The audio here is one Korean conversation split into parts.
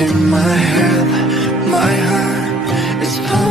in my head. My heart is pounding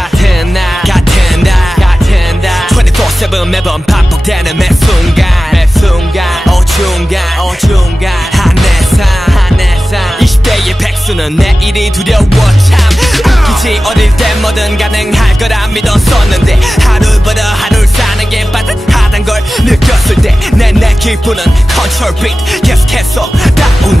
24-7 매번 반복되는 매 순간 매 순간 어중간 어중간 한해상 한해상 20대의 백수는 내일이 두려워 참. 웃기지 어릴 때 뭐든 가능할 거라 믿었었는데 하루보다 하루를 사는 게 빠듯하단 걸 느꼈을 때내내 기분은 컨트롤 비트 계속해서 다운